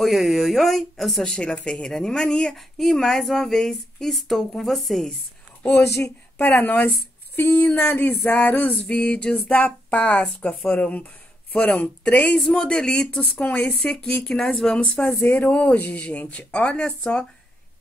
Oi, oi, oi, oi, eu sou Sheila Ferreira Animania e mais uma vez estou com vocês. Hoje, para nós finalizar os vídeos da Páscoa, foram, foram três modelitos com esse aqui que nós vamos fazer hoje, gente. Olha só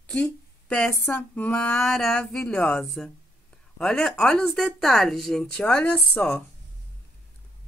que peça maravilhosa. Olha, olha os detalhes, gente, olha só.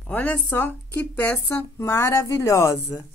Olha só que peça maravilhosa.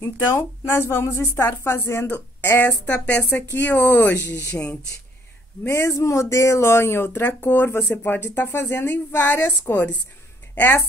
Então, nós vamos estar fazendo esta peça aqui hoje, gente. Mesmo modelo, ó, em outra cor, você pode estar tá fazendo em várias cores.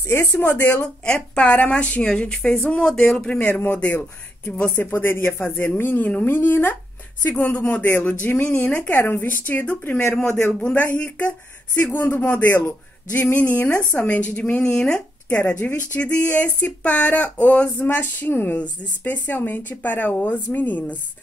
Esse modelo é para machinho. A gente fez um modelo, primeiro modelo, que você poderia fazer menino, menina. Segundo modelo de menina, que era um vestido. Primeiro modelo bunda rica. Segundo modelo de menina, somente de menina que era de vestido, e esse para os machinhos, especialmente para os meninos.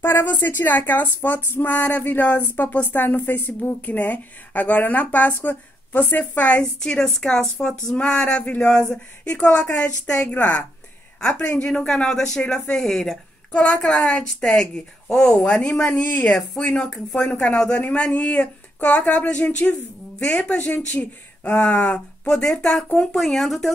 Para você tirar aquelas fotos maravilhosas para postar no Facebook, né? Agora, na Páscoa, você faz, tira aquelas fotos maravilhosas e coloca a hashtag lá. Aprendi no canal da Sheila Ferreira. Coloca lá a hashtag, ou Animania, fui no, foi no canal do Animania. Coloca lá pra gente ver, pra gente ah, poder estar tá acompanhando o teu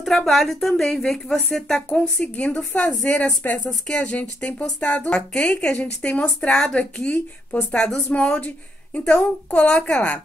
trabalho também, ver que você está conseguindo fazer as peças que a gente tem postado, ok? Que a gente tem mostrado aqui, postado os moldes. Então, coloca lá.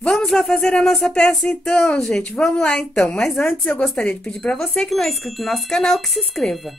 Vamos lá fazer a nossa peça então, gente. Vamos lá então. Mas antes eu gostaria de pedir para você que não é inscrito no nosso canal que se inscreva.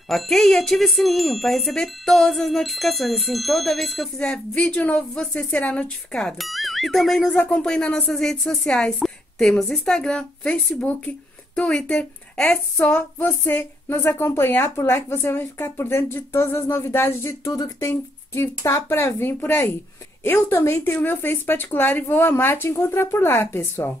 Ok? E ative o sininho para receber todas as notificações. Assim, toda vez que eu fizer vídeo novo, você será notificado. E também nos acompanhe nas nossas redes sociais. Temos Instagram, Facebook, Twitter. É só você nos acompanhar por lá que você vai ficar por dentro de todas as novidades, de tudo que tem que tá para vir por aí. Eu também tenho meu Face particular e vou amar te encontrar por lá, pessoal.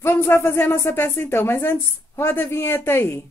Vamos lá fazer a nossa peça então, mas antes, roda a vinheta aí.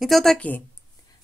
Então, tá aqui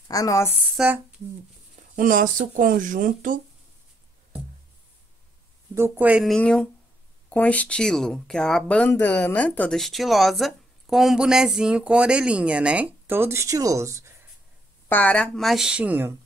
a nossa, o nosso conjunto do coelhinho com estilo, que é a bandana toda estilosa, com um bonezinho com orelhinha, né? Todo estiloso, para machinho.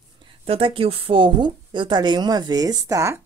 Então, tá aqui o forro, eu talhei uma vez, tá?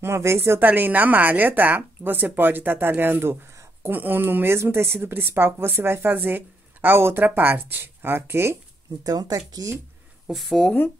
Uma vez eu talhei na malha, tá? Você pode estar tá talhando com, no mesmo tecido principal que você vai fazer a outra parte, ok? Então, tá aqui o forro.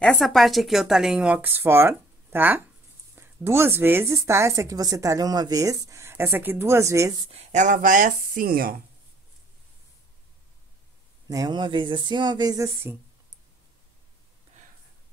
Essa parte aqui eu talhei em Oxford, tá? Duas vezes, tá? Essa aqui você talha uma vez, essa aqui duas vezes. Ela vai assim, ó. Né? Uma vez assim, uma vez assim.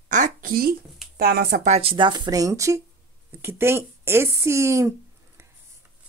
Aqui tá a nossa parte da frente, que tem esse...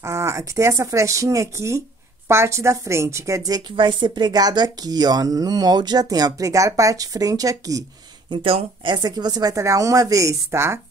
Ah, que tem essa flechinha aqui, parte da frente, quer dizer que vai ser pregado aqui, ó. No molde já tem, ó, pregar parte frente aqui. Então, essa aqui você vai talhar uma vez, tá?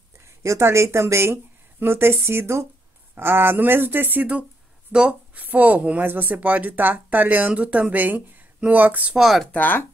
Eu talhei também no tecido, ah, no mesmo tecido do forro, mas você pode estar tá talhando também no Oxford, tá?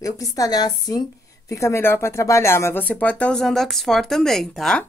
Eu quis talhar assim, fica melhor para trabalhar, mas você pode estar tá usando Oxford também, tá?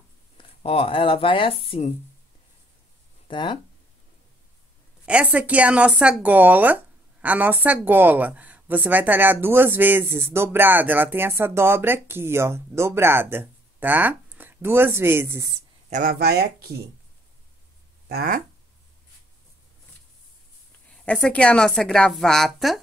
Ó, ela vai assim, tá? Essa aqui é a nossa gola, a nossa gola. Você vai talhar duas vezes, dobrada. Ela tem essa dobra aqui, ó, dobrada, tá? Duas vezes. Ela vai aqui, tá? Essa aqui é a nossa gravata,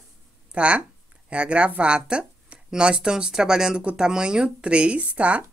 tá? É a gravata. Nós estamos trabalhando com o tamanho 3, tá?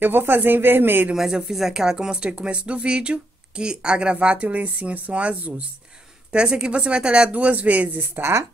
Eu vou fazer em vermelho, mas eu fiz aquela que eu mostrei no começo do vídeo, que a gravata e o lencinho são azuis. Então, essa aqui você vai talhar duas vezes, tá?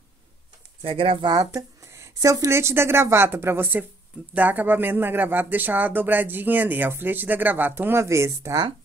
Essa é a gravata. Esse é o filete da gravata, pra você dar acabamento na gravata, deixar ela dobradinha ali. É o filete da gravata, uma vez, tá?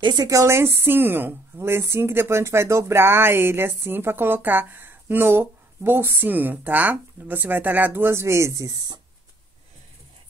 Esse aqui é o lencinho. O lencinho que depois a gente vai dobrar ele assim pra colocar no bolsinho, tá? Você vai talhar duas vezes.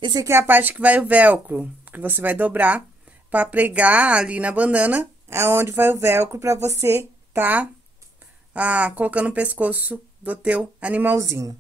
Esse aqui é a parte que vai o velcro, que você vai dobrar pra pregar ali na bandana aonde vai o velcro para você tá ah, colocando o pescoço do teu animalzinho,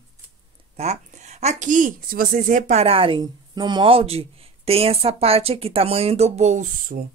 tá? Aqui, se vocês repararem no molde, tem essa parte aqui, tamanho do bolso,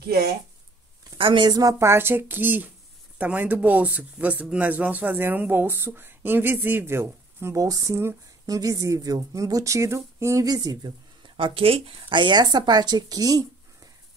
que é a mesma parte aqui, tamanho do bolso. Nós vamos fazer um bolso invisível, um bolsinho invisível, embutido e invisível, ok? Aí, essa parte aqui,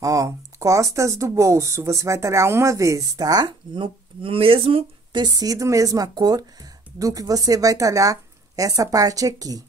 ó, costas do bolso, você vai talhar uma vez, tá? No, no mesmo tecido, mesma cor do que você vai talhar essa parte aqui,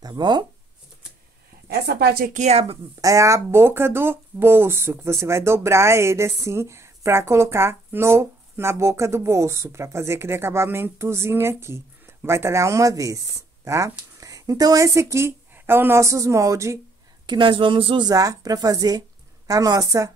tá bom? Essa parte aqui é a, é a boca do bolso, que você vai dobrar ele assim, pra colocar no, na boca do bolso, pra fazer aquele acabamentozinho aqui. Vai talhar uma vez, tá? Então, esse aqui é o nosso molde que nós vamos usar pra fazer a nossa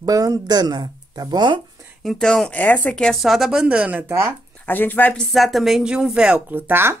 bandana, tá bom? Então, essa aqui é só da bandana, tá? A gente vai precisar também de um velcro, tá?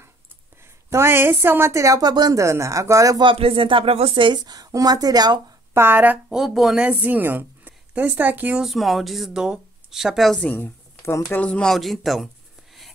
Então, é esse é o material para bandana. Agora, eu vou apresentar para vocês o material para o bonezinho. Então, está aqui os moldes do chapéuzinho. Vamos pelos moldes, então.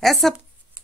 Essa,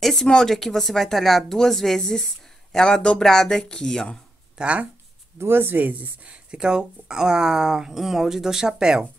esse molde aqui, você vai talhar duas vezes ela dobrada aqui, ó, tá? Duas vezes. É o a, um molde do chapéu,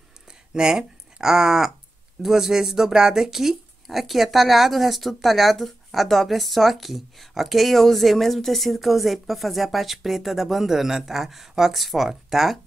né? A, duas vezes dobrada aqui Aqui é talhado, o resto tudo talhado, a dobra é só aqui, ok? Eu usei o mesmo tecido que eu usei para fazer a parte preta da bandana, tá? Oxford, tá?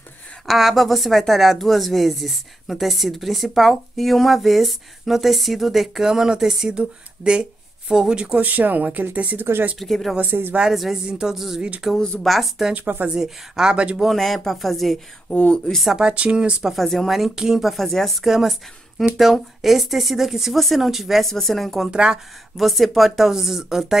A aba você vai talhar duas vezes no tecido principal e uma vez no tecido de cama, no tecido de forro de colchão, aquele tecido que eu já expliquei para vocês várias vezes em todos os vídeos que eu uso bastante para fazer a aba de boné, para fazer o, os sapatinhos, para fazer o manequim, para fazer as camas. Então, esse tecido aqui, se você não tiver, se você não encontrar, você pode estar tá, tá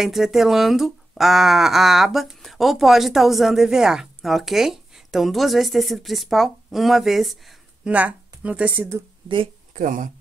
entretelando a, a aba ou pode estar tá usando EVA, ok? Então, duas vezes tecido principal, uma vez na no tecido de cama.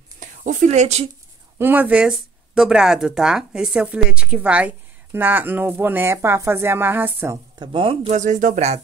O filete, uma vez dobrado, tá? Esse é o filete que vai na, no boné para fazer a amarração, tá bom? Duas vezes dobrado.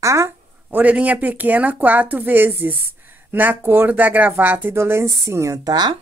A orelhinha pequena, quatro vezes na cor da gravata e do lencinho, tá?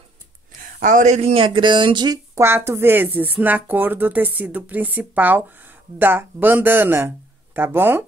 A orelhinha grande, quatro vezes, na cor do tecido principal da bandana, tá bom?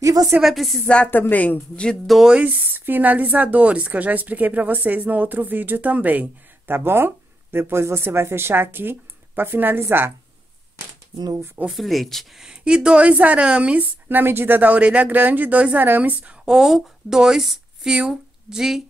E você vai precisar também de dois finalizadores, que eu já expliquei pra vocês no outro vídeo também, tá bom? Depois, você vai fechar aqui pra finalizar no o filete. E dois arames, na medida da orelha grande, dois arames ou dois fio de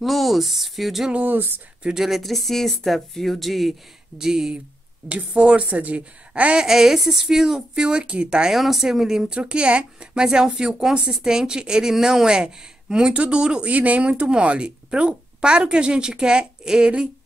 luz, fio de luz, fio de eletricista, fio de, de, de força, de... É, é esses fio, fio aqui, tá? Eu não sei o milímetro que é, mas é um fio consistente, ele não é muito duro e nem muito mole. Pro, para o que a gente quer, ele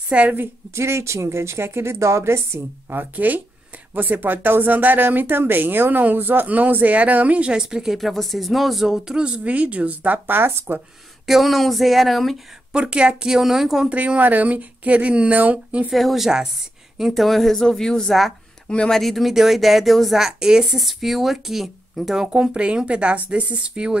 serve direitinho, que a gente quer que ele dobre assim, ok? Você pode estar tá usando arame também. Eu não, uso, não usei arame, já expliquei para vocês nos outros vídeos da Páscoa, que eu não usei arame, porque aqui eu não encontrei um arame que ele não enferrujasse. Então, eu resolvi usar, o meu marido me deu a ideia de usar esses fios aqui. Então, eu comprei um pedaço desses fios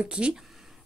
aqui,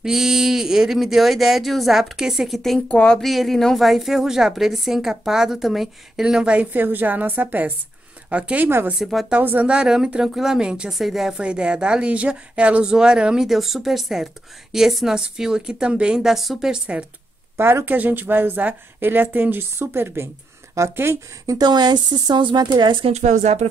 e ele me deu a ideia de usar, porque esse aqui tem cobre e ele não vai enferrujar. Por ele ser encapado também, ele não vai enferrujar a nossa peça ok? Mas você pode estar tá usando arame tranquilamente. Essa ideia foi a ideia da Lígia, ela usou arame e deu super certo. E esse nosso fio aqui também dá super certo. Para o que a gente vai usar, ele atende super bem, ok? Então, esses são os materiais que a gente vai usar para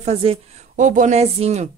fazer o bonezinho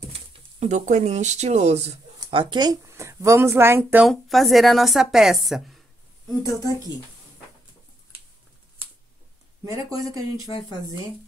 do coelhinho estiloso, ok? Vamos lá, então, fazer a nossa peça. Então, tá aqui. Primeira coisa que a gente vai fazer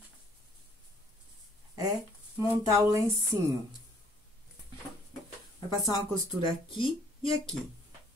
é montar o lencinho. Vai passar uma costura aqui e aqui.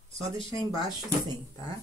Só deixar embaixo sem, tá?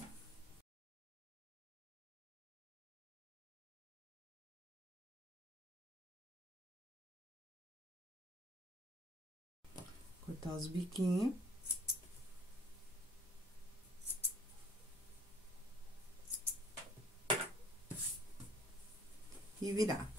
Cortar os biquinhos. E virar.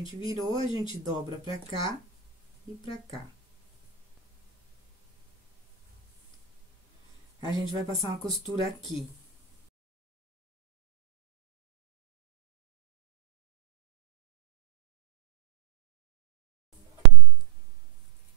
gente virou, a gente dobra pra cá e pra cá. A gente vai passar uma costura aqui.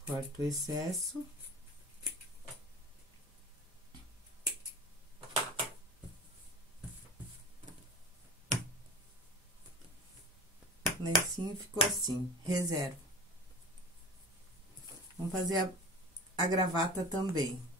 Corto o excesso. Lencinho ficou assim, reserva. Vamos fazer a, a gravata também.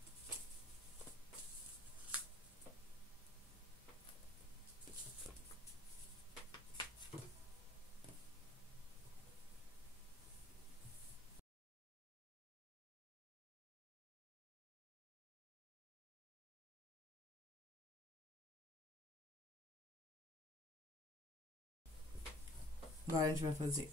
Agora, a gente vai fazer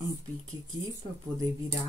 um pique aqui pra poder virar.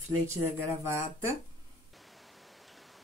Filete da gravata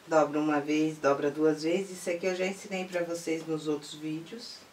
dobra uma vez, dobra duas vezes. Isso aqui eu já ensinei pra vocês nos outros vídeos.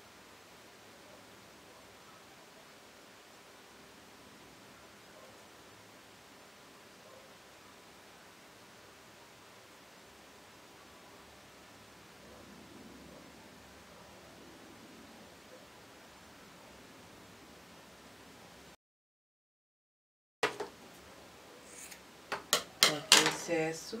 Corta o excesso.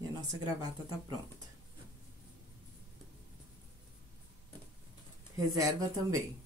E a nossa gravata tá pronta. Reserva também.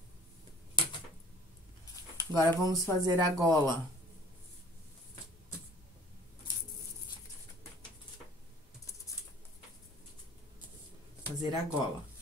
Agora, vamos fazer a gola. Fazer a gola.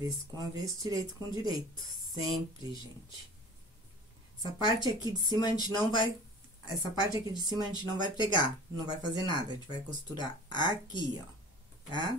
Avesso com avesso, direito com direito. Sempre, gente. Essa parte aqui de cima a gente não vai... Essa parte aqui de cima a gente não vai pregar, não vai fazer nada. A gente vai costurar aqui, ó, tá?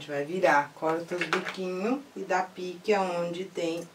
Gente vai virar, corta os biquinhos e dá pique aonde tem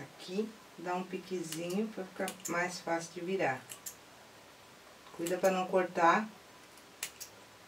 aqui, dá um piquezinho pra ficar mais fácil de virar. Cuida pra não cortar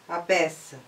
a peça.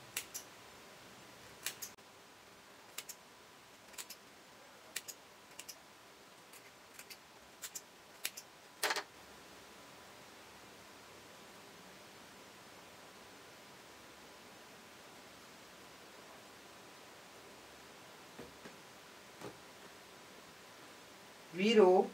virou,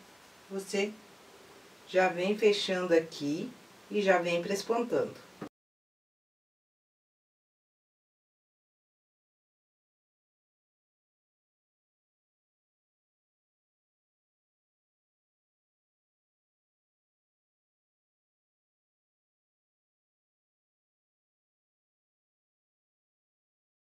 você já vem fechando aqui e já vem prespontando.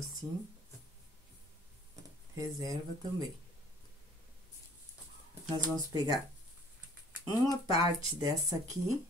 Assim. Reserva também. Nós vamos pegar uma parte dessa aqui.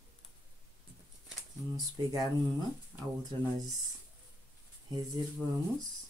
Vamos pegar uma, a outra nós reservamos.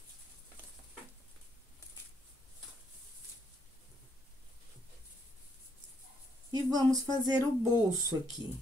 E vamos fazer o bolso aqui.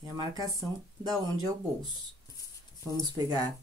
Tem a marcação da onde é o bolso. Vamos pegar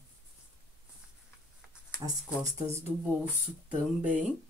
as costas do bolso também,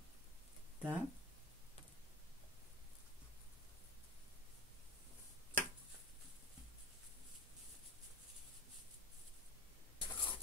tá?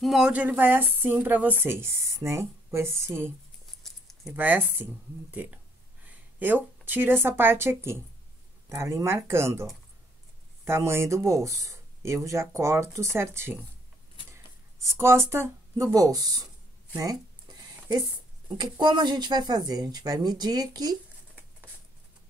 O molde, ele vai assim pra vocês, né? Com esse... Ele vai assim, inteiro. Eu tiro essa parte aqui, tá ali marcando, ó, tamanho do bolso. Eu já corto certinho. As costas do bolso né? Esse, o que, como a gente vai fazer? A gente vai medir aqui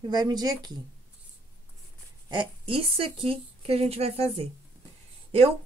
e vai medir aqui. É isso aqui que a gente vai fazer. Eu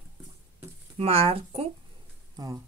marco, ó,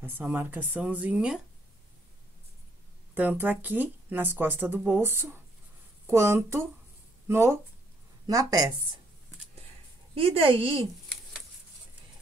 faço uma marcaçãozinha, tanto aqui nas costas do bolso, quanto no, na peça. E daí,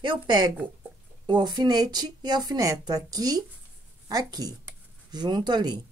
eu pego o alfinete e alfineto aqui, aqui, junto ali.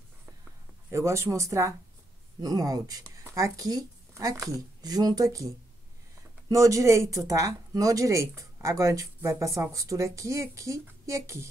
Eu gosto de mostrar no molde. Aqui, aqui, junto aqui. No direito, tá? No direito. Agora, a gente vai passar uma costura aqui, aqui e aqui,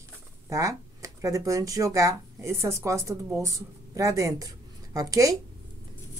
tá? Pra depois a gente jogar essas costas do bolso pra dentro, ok?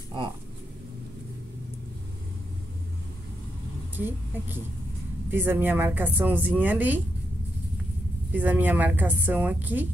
Ó. Aqui, aqui. Fiz a minha marcaçãozinha ali. Fiz a minha marcação aqui.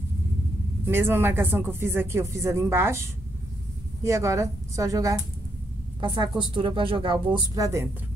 Mesma marcação que eu fiz aqui, eu fiz ali embaixo. E agora, só jogar, passar a costura pra jogar o bolso pra dentro.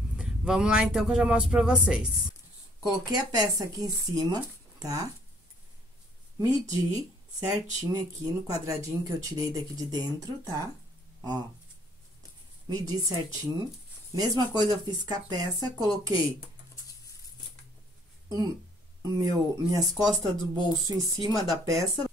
Vamos lá, então, que eu já mostro pra vocês. Coloquei a peça aqui em cima, tá? Medi certinho aqui no quadradinho que eu tirei daqui de dentro, tá? Ó. Medi certinho. Mesma coisa eu fiz com a peça, coloquei um, meu, minhas costas do bolso em cima da peça.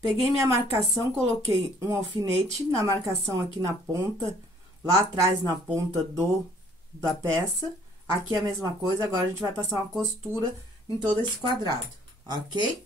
Peguei minha marcação, coloquei um alfinete na marcação aqui na ponta, lá atrás na ponta do da peça. Aqui é a mesma coisa, agora a gente vai passar uma costura em todo esse quadrado, ok?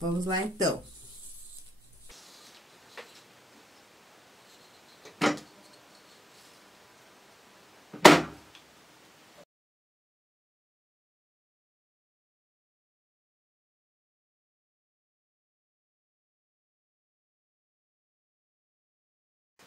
Vamos lá, então.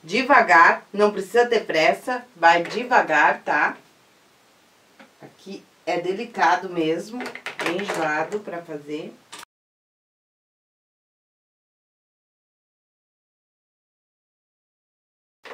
Devagar, não precisa ter pressa, vai devagar, tá? Aqui é delicado mesmo, enjoado pra fazer.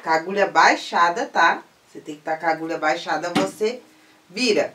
Com a agulha baixada, tá? Você tem que estar tá com a agulha baixada, você vira.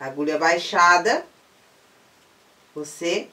Agulha baixada, você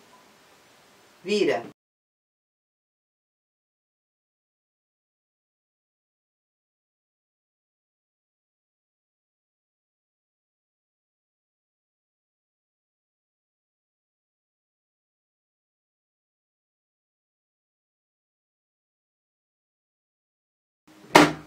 vira.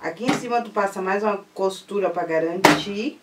Aqui em cima tu passa mais uma costura pra garantir.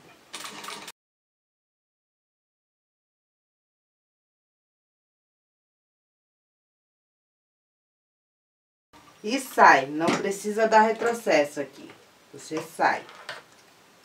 E sai, não precisa dar retrocesso aqui. Você sai,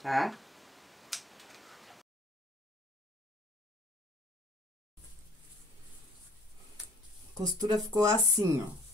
tá? A costura ficou assim, ó.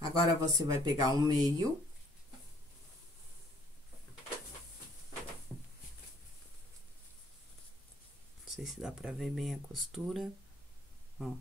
Agora, você vai pegar um meio sei se dá pra ver bem a costura. Ó.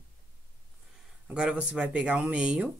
Agora, você vai pegar o meio.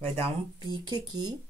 Vai dar um pique aqui.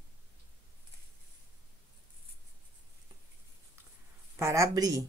Para abrir.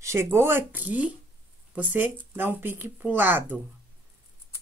Chegou aqui, você dá um pique pro lado.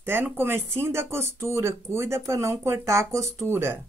Até no comecinho da costura, cuida para não cortar a costura.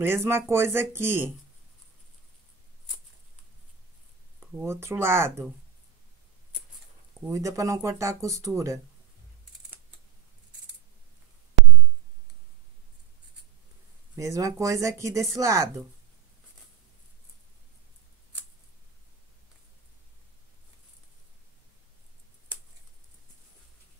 Mesma coisa aqui. Pro outro lado. Cuida para não cortar a costura. Mesma coisa aqui desse lado.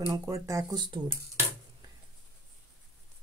Pra não cortar a costura.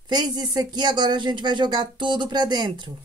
Fez isso aqui, agora a gente vai jogar tudo pra dentro.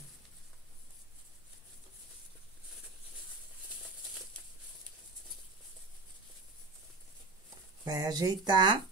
Vai ajeitar.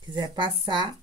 Quiser passar,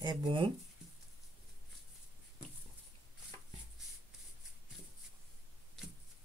é bom.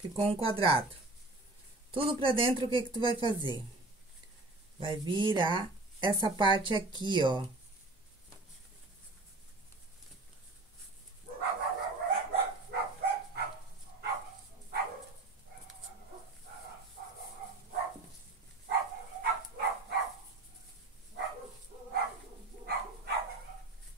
Ficou um quadrado. Tudo pra dentro, o que que tu vai fazer? Vai virar essa parte aqui, ó.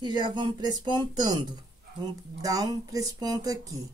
E já vamos prespontando. Vamos dar um presponto aqui.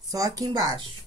Só aqui embaixo.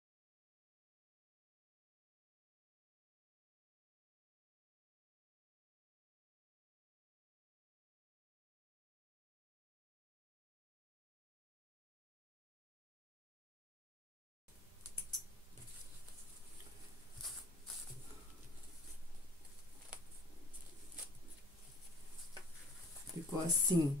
Assim.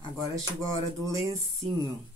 Agora chegou a hora do lencinho.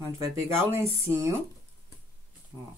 A gente vai pegar o lencinho, ó,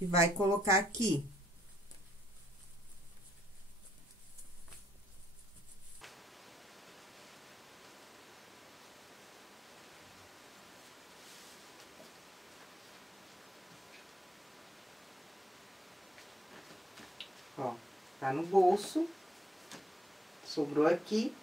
e vai colocar aqui. Ó, tá no bolso. Sobrou aqui.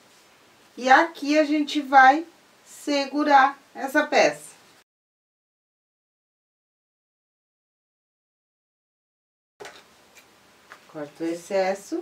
E aqui a gente vai segurar essa peça. Corta o excesso.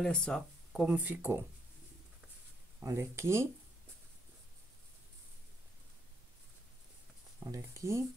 Olha só como ficou. Olha aqui. Olha aqui.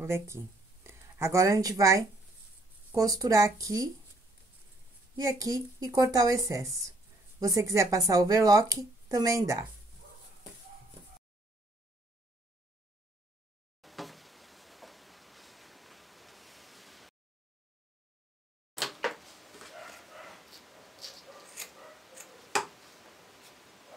Olha aqui. Agora, a gente vai costurar aqui e aqui e cortar o excesso. Se você quiser passar overlock, também dá.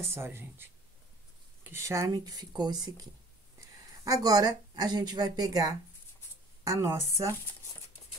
Olha só, gente. Que charme que ficou esse aqui. Agora, a gente vai pegar a nossa...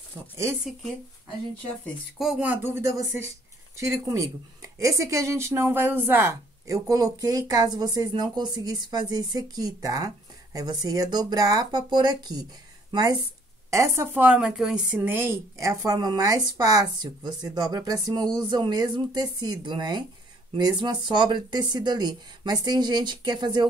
Então, esse aqui a gente já fez. Ficou alguma dúvida, vocês tire comigo. Esse aqui a gente não vai usar. Eu coloquei caso vocês não conseguissem fazer esse aqui, tá? Aí, você ia dobrar pra pôr aqui. Mas, essa forma que eu ensinei é a forma mais fácil. Você dobra pra cima, usa o mesmo tecido, né? Mesma sobra de tecido ali. Mas tem gente que quer fazer o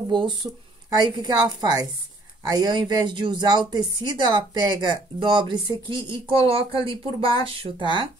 bolso, aí o que, que ela faz? Aí, ao invés de usar o tecido, ela pega, dobra esse aqui e coloca ali por baixo, tá?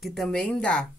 Que também dá.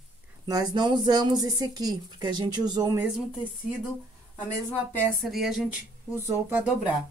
Nós não usamos esse aqui, porque a gente usou o mesmo tecido, a mesma peça ali, a gente usou para dobrar.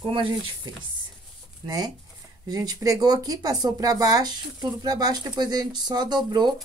Como a gente fez, né? A gente pregou aqui, passou pra baixo, tudo pra baixo, depois a gente só dobrou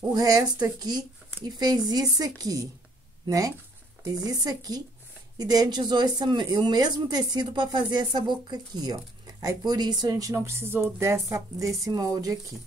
o resto aqui e fez isso aqui, né? Fez isso aqui e daí a gente usou esse, o mesmo tecido para fazer essa boca aqui, ó. Aí, por isso, a gente não precisou dessa, desse molde aqui,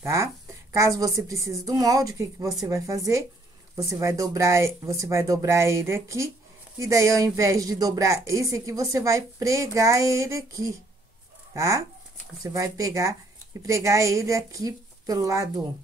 tá? Caso você precise do molde, o que, que você vai fazer? Você vai dobrar, você vai dobrar ele aqui, e daí, ao invés de dobrar esse aqui, você vai pregar ele aqui, tá? Você vai pegar e pregar ele aqui pelo lado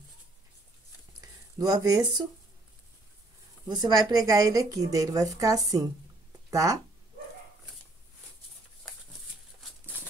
do avesso. Você vai pregar ele aqui, daí ele vai ficar assim tá?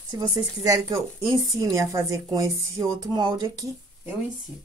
Se vocês quiserem que eu ensine a fazer com esse outro molde aqui, eu ensino.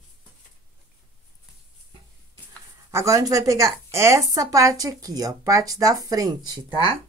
Agora, a gente vai pegar essa parte aqui, ó, parte da frente, tá?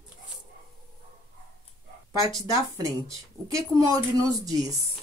Parte da frente. O que que o molde nos diz?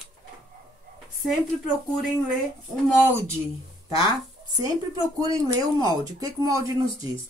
Sempre procurem ler o molde, tá? Sempre procurem ler o molde. O que que o molde nos diz?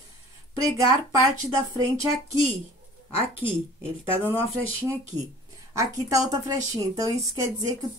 pregar parte da frente aqui. Aqui. Ele tá dando uma flechinha aqui. Aqui tá outra flechinha. Então, isso quer dizer que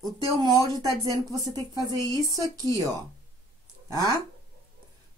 o teu molde tá dizendo que você tem que fazer isso aqui, ó. Tá?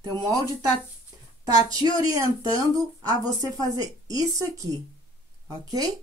Teu molde tá, tá te orientando a você fazer isso aqui. Ok?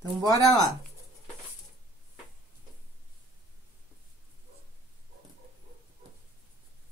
Então, bora lá.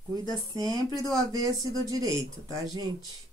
Cuida sempre do avesso e do direito, tá, gente?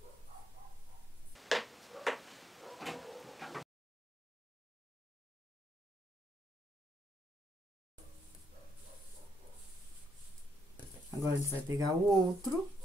Agora, a gente vai pegar o outro.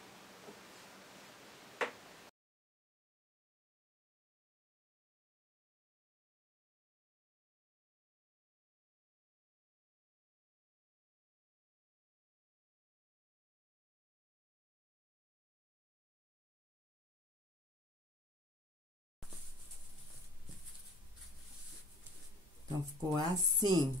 Ficou assim.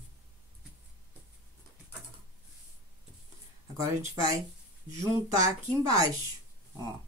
Agora, a gente vai juntar aqui embaixo, ó.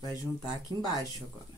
Vai juntar aqui embaixo agora.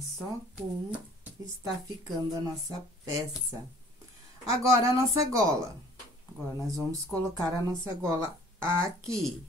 Só como está ficando a nossa peça. Agora, a nossa gola. Agora, nós vamos colocar a nossa gola aqui.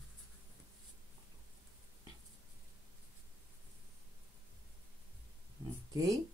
Ok?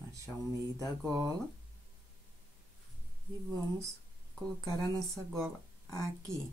Achar o meio da gola. E vamos colocar a nossa gola aqui.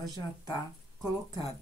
gola já tá colocada.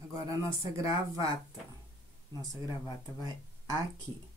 Agora, a nossa gravata. Nossa gravata vai aqui.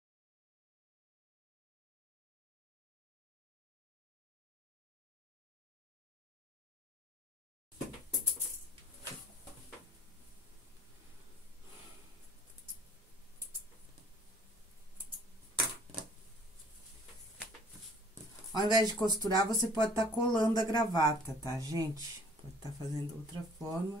Invés de costurar, você pode estar tá colando a gravata, tá, gente? Pode estar tá fazendo outra forma.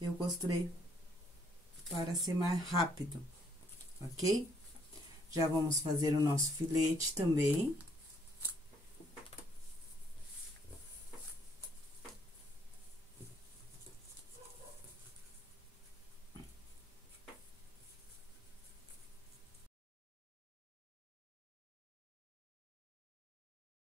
Eu costurei para ser mais rápido, ok? Já vamos fazer o nosso filete também.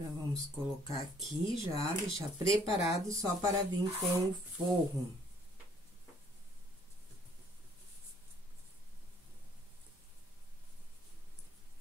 Já vamos colocar aqui, já, deixar preparado só para vir com o forro.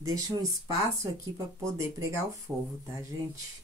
Deixa um espaço aqui para poder pregar o forro, tá, gente?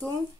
Pronto.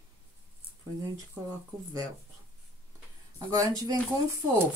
Depois a gente coloca o velcro. Agora, a gente vem com o forro.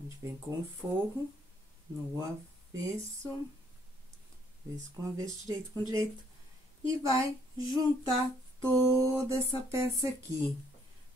A gente vem com o forro no avesso, avesso com avesso, direito com direito. E vai juntar toda essa peça aqui.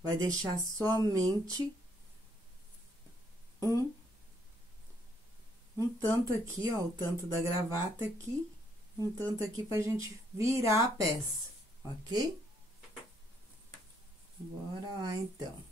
Vai deixar somente um um tanto aqui, ó, o tanto da gravata aqui, um tanto aqui pra gente virar a peça, ok? Bora lá, então.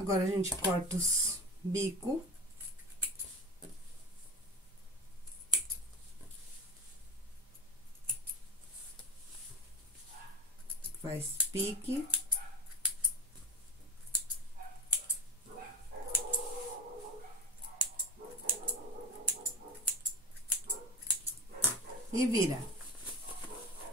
Agora, a gente corta os bico. Faz pique. E vira.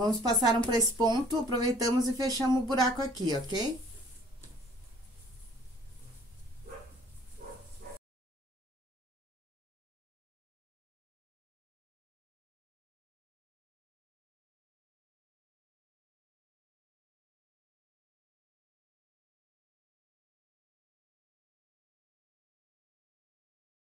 Vamos passar um para esse ponto, aproveitamos e fechamos o buraco aqui, ok?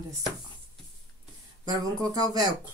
Olha só. Agora, vamos colocar o velcro.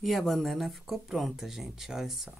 E a bandana ficou pronta, gente, olha só.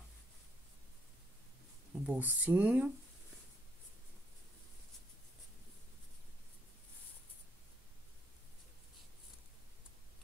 O bolsinho.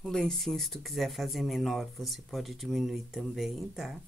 O lencinho, se tu quiser fazer menor, você pode diminuir também, tá?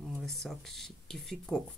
Olha só que chique ficou.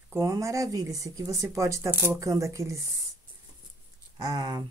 Ficou uma maravilha. Esse aqui você pode estar tá colocando aqueles... Ah,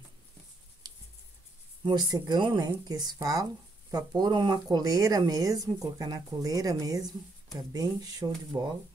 morcegão, né, que eles falam. Pra pôr uma coleira mesmo, colocar na coleira mesmo. Tá bem show de bola.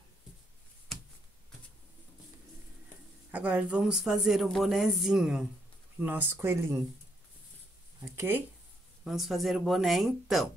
Agora, vamos fazer o bonezinho pro nosso coelhinho, ok? Vamos fazer o boné, então.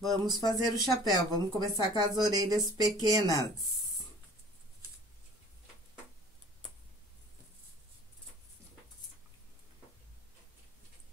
Vamos fazer o chapéu, vamos começar com as orelhas pequenas.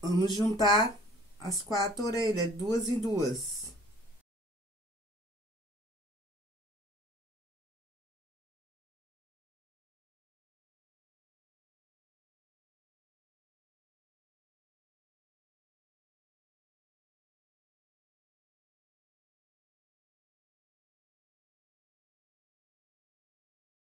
Vamos juntar as quatro orelhas, duas em duas.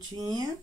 Pontinha.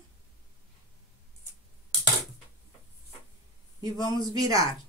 E vamos virar.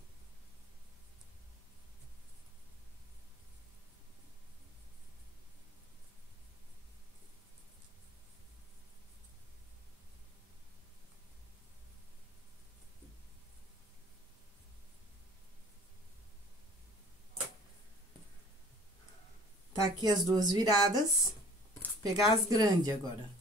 Tá aqui as duas viradas. Vou pegar as grandes agora.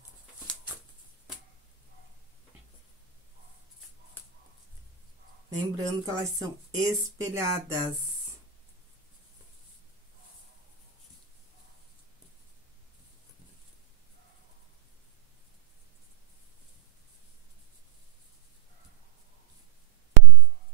Lembrando que elas são espelhadas.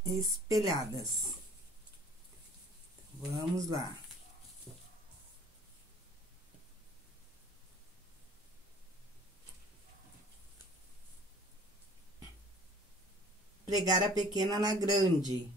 Espelhadas. Vamos lá. Pregar a pequena na grande.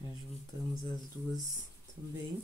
Já juntamos as duas também.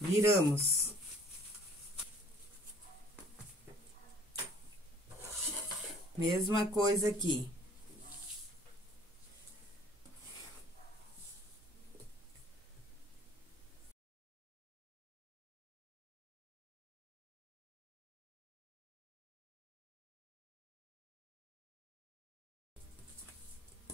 Viramos. Mesma coisa aqui.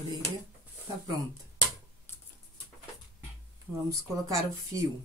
orelha tá pronta. Vamos colocar o fio.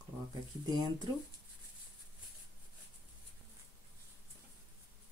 Coloca aqui dentro.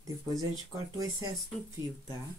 Depois a gente corta o excesso do fio, tá?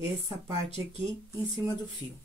Essa parte aqui em cima do fio.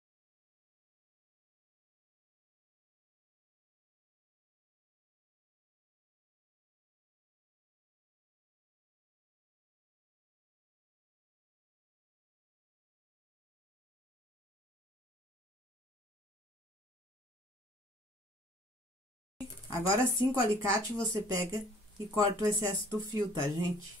Agora sim, com o alicate, você pega e corta o excesso do fio, tá, gente?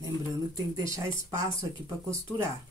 Lembrando que tem que deixar espaço aqui pra costurar.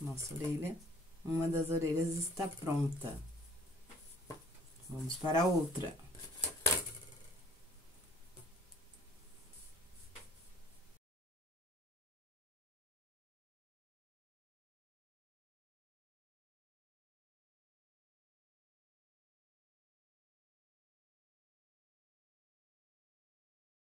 Nossa orelha, uma das orelhas está pronta. Vamos para a outra.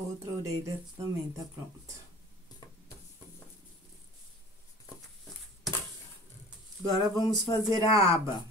Outra orelha também tá pronta. Agora, vamos fazer a aba.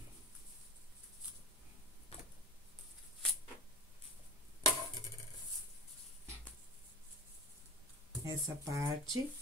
Essa parte,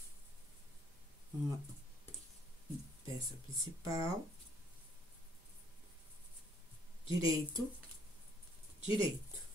uma peça principal, direito, direito,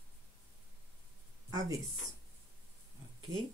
avesso ok?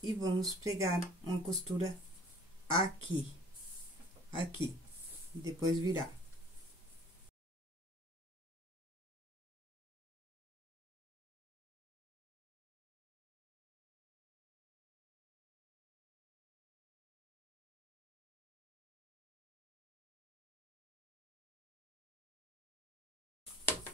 E vamos pregar uma costura aqui, aqui, depois virar.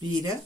Vira.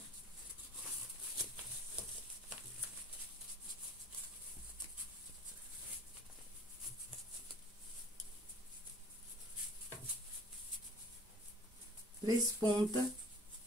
Três pontas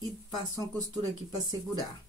e passo uma costura aqui pra segurar.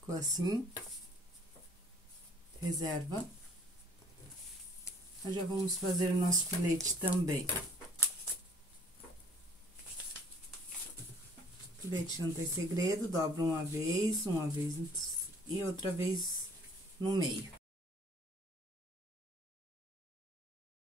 Ficou assim. Reserva. Nós já vamos fazer o nosso filete também. Filete não tem segredo, dobra uma vez, uma vez e outra vez no meio.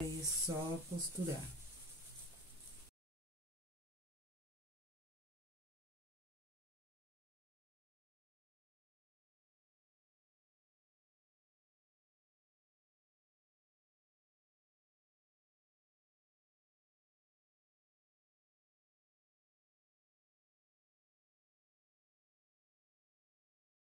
Aí, é só costurar.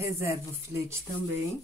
Reserva o filete também.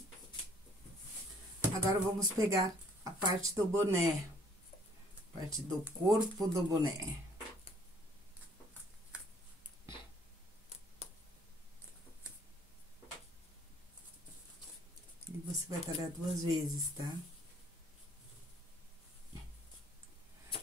Agora, vamos pegar a parte do boné, parte do corpo do boné. E você vai talhar duas vezes, tá?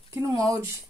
Aqui no molde,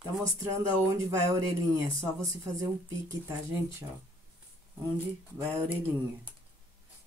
tá mostrando aonde vai a orelhinha. É só você fazer um pique, tá, gente? Ó onde vai a orelhinha.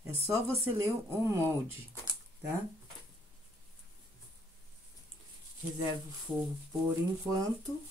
É só você ler o molde, tá? Reserva o forro por enquanto.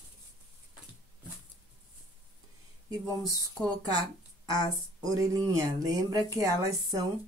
E vamos colocar as orelhinhas. Lembra que elas são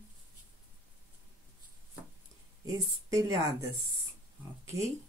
espelhadas, ok?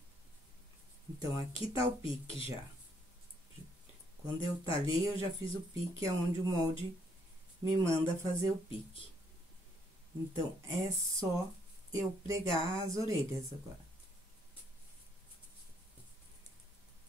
Então, aqui tá o pique já. Quando eu talhei, eu já fiz o pique aonde o molde me manda fazer o pique. Então, é só eu pregar as orelhas agora.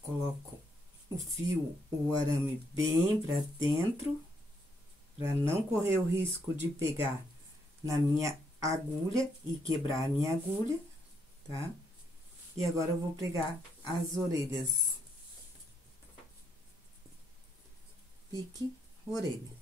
Coloco o fio, o arame bem pra dentro, pra não correr o risco de pegar na minha agulha e quebrar a minha agulha, tá? E agora, eu vou pregar as orelhas. Pique, orelha.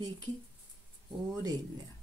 Pique orelha.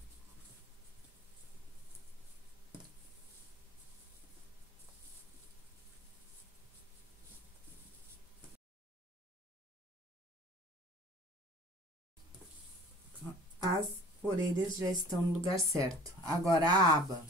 As orelhas já estão no lugar certo. Agora, a aba.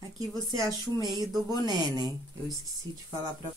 Aqui você acha o meio do boné, né? Eu esqueci de falar pra...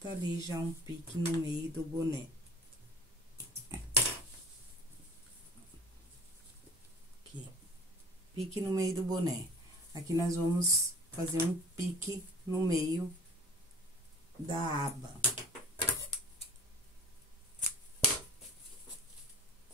Tá ali já um pique no meio do boné. Pique no meio do boné. Aqui nós vamos fazer um pique no meio da aba.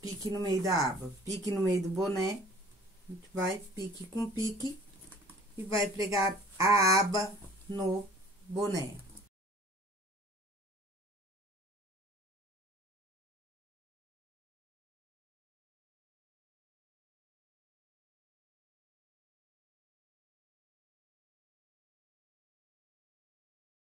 Pique no meio da aba, pique no meio do boné, a gente vai pique com pique e vai pregar a aba no boné.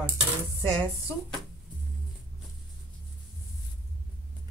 Corta o excesso.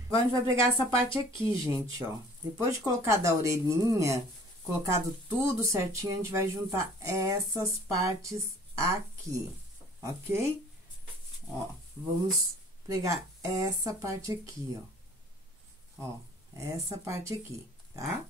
Agora, a gente vai pregar essa parte aqui, gente, ó. Depois de colocar da orelhinha, colocado tudo certinho, a gente vai juntar essas partes aqui, ok? Ó, vamos pregar essa parte aqui, ó. Ó, essa parte aqui, tá?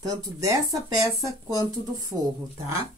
Tanto dessa peça quanto do forro, tá?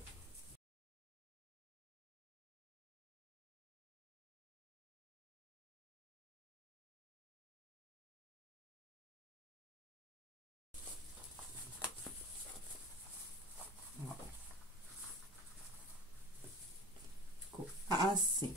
assim.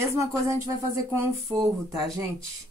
Mesma coisa a gente vai fazer com o forro, tá, gente?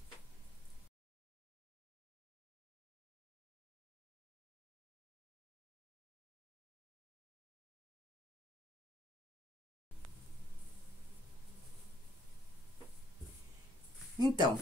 Então,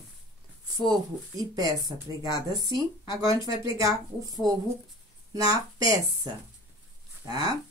forro e peça pregada assim. Agora, a gente vai pregar o forro na peça tá?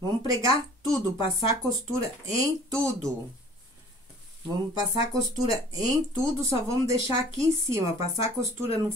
Vamos pregar tudo, passar costura em tudo. Vamos passar costura em tudo, só vamos deixar aqui em cima. Passar costura no,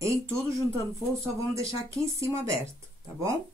em tudo, juntando forro, só vamos deixar aqui em cima aberto, tá bom?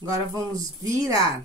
Agora, vamos virar.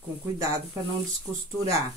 Com cuidado para não descosturar.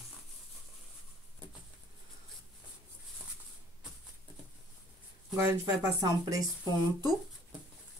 Agora, a gente vai passar um três ponto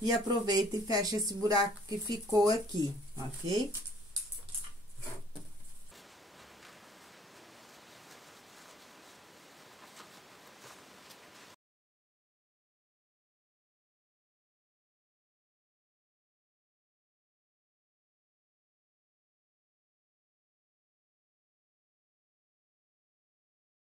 e aproveita e fecha esse buraco que ficou aqui, ok?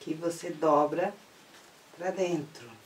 Que você dobra pra dentro.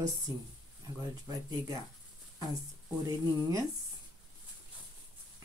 Assim. Agora, a gente vai pegar as orelhinhas,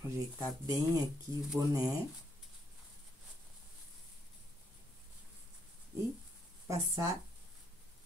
ajeitar bem aqui o boné. E passar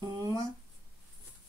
uma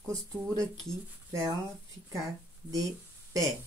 costura aqui pra ela ficar de pé.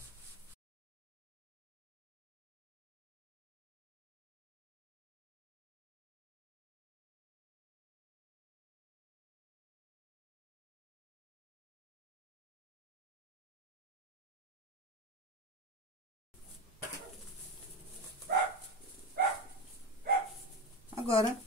Agora,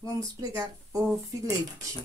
vamos pregar o filete.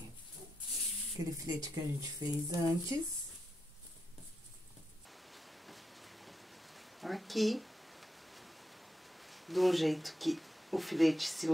Aquele filete que a gente fez antes. Aqui, de um jeito que o filete se,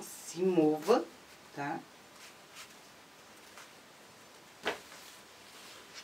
se mova, tá?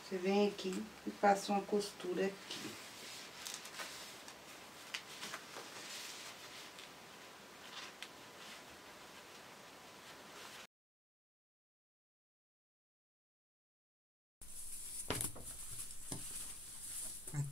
Você vem aqui e passa uma costura aqui.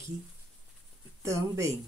Aqui também.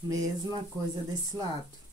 Mesma coisa desse lado.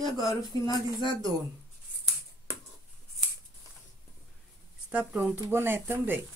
E agora o finalizador. Está pronto o boné também.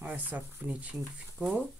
Olha só que bonitinho que ficou.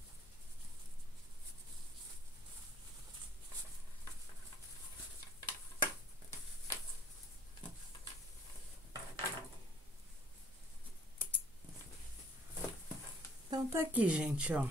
Então, tá aqui, gente, ó.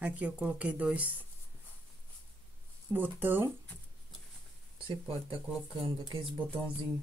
Aqui eu coloquei dois botão você pode estar tá colocando aqueles botãozinhos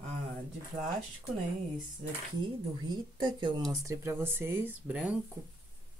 ah, de plástico, né? Esses aqui, do Rita, que eu mostrei pra vocês, branco,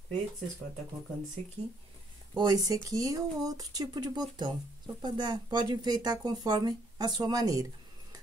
preto, vocês podem estar tá colocando esse aqui. Ou esse aqui, ou outro tipo de botão. Só pra dar, pode enfeitar conforme a sua maneira.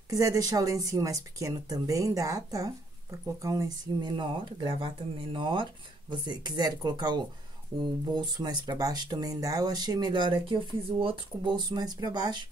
Quiser deixar o lencinho mais pequeno também, dá, tá? Pra colocar um lencinho menor, gravata menor. Você quiser colocar o, o bolso mais pra baixo também dá. Eu achei melhor aqui, eu fiz o outro com o bolso mais pra baixo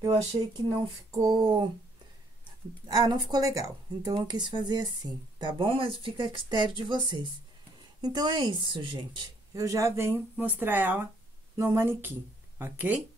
eu achei que não ficou... Ah, não ficou legal. Então, eu quis fazer assim, tá bom? Mas fica a critério de vocês. Então, é isso, gente. Eu já venho mostrar ela no manequim, ok?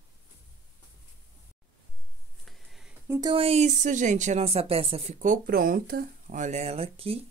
Então, é isso, gente. A nossa peça ficou pronta. Olha ela aqui.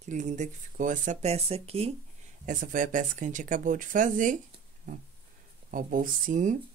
Que linda que ficou essa peça aqui. Essa foi a peça que a gente acabou de fazer. Ó, o bolsinho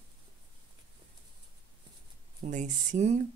um lencinho.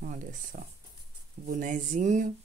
Olha só, o bonezinho.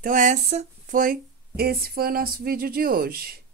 Então, essa foi, esse foi o nosso vídeo de hoje.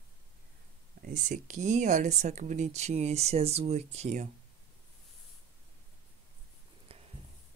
Esse aqui, olha só que bonitinho esse azul aqui, ó.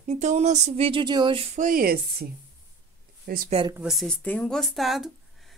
Então, o nosso vídeo de hoje foi esse. Eu espero que vocês tenham gostado.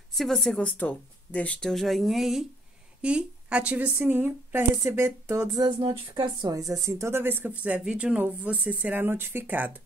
Se você gostou, deixe teu joinha aí e ative o sininho para receber todas as notificações. Assim, toda vez que eu fizer vídeo novo, você será notificado.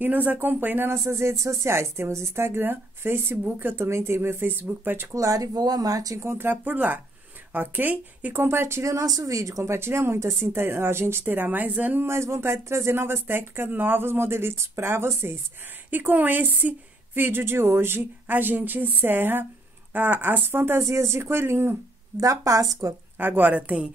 E nos acompanhe nas nossas redes sociais. Temos Instagram, Facebook, eu também tenho meu Facebook particular e vou amar te encontrar por lá. Ok? E compartilhe o nosso vídeo, compartilha muito, assim tá, a gente terá mais ânimo, mais vontade de trazer novas técnicas, novos modelitos para vocês. E com esse vídeo de hoje, a gente encerra ah, as fantasias de coelhinho da Páscoa. Agora tem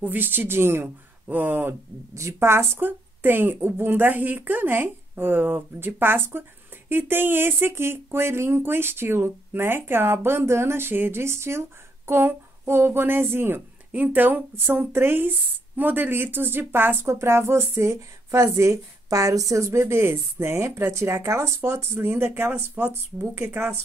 o vestidinho ó, de Páscoa, tem o bunda rica, né, ó, de Páscoa, e tem esse aqui, coelhinho com estilo, né, que é uma bandana cheia de estilo com o bonezinho. Então, são três modelitos de Páscoa para você fazer para os seus bebês, né? Para tirar aquelas fotos lindas, aquelas fotos book, aquelas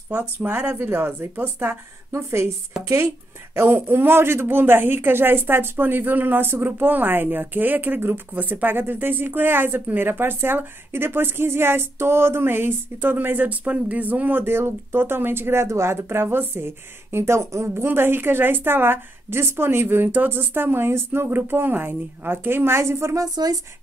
fotos maravilhosas e postar no Face, ok? É o, o molde do Bunda Rica já está disponível no nosso grupo online, ok? Aquele grupo que você paga R$ reais a primeira parcela e depois R$ reais todo mês. E todo mês eu disponibilizo um modelo totalmente graduado para você. Então, o Bunda Rica já está lá disponível em todos os tamanhos no grupo online, ok? Mais informações,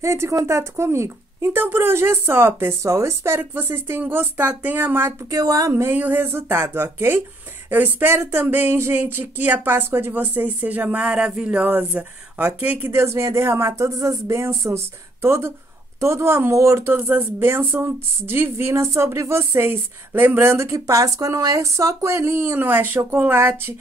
entre em contato comigo. Então, por hoje é só, pessoal. Eu espero que vocês tenham gostado, tenham amado, porque eu amei o resultado, ok? Eu espero também, gente, que a Páscoa de vocês seja maravilhosa, ok? Que Deus venha derramar todas as bênçãos, todo todo o amor, todas as bênçãos divinas sobre vocês. Lembrando que Páscoa não é só coelhinho, não é chocolate.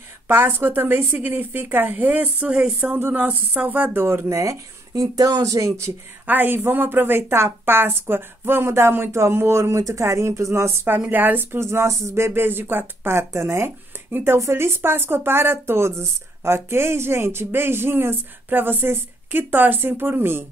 Páscoa também significa ressurreição do nosso Salvador, né? Então, gente, aí vamos aproveitar a Páscoa, vamos dar muito amor, muito carinho para os nossos familiares, para os nossos bebês de quatro patas, né? Então, feliz Páscoa para todos, ok, gente? Beijinhos para vocês que torcem por mim.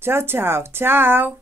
Tchau, tchau, tchau!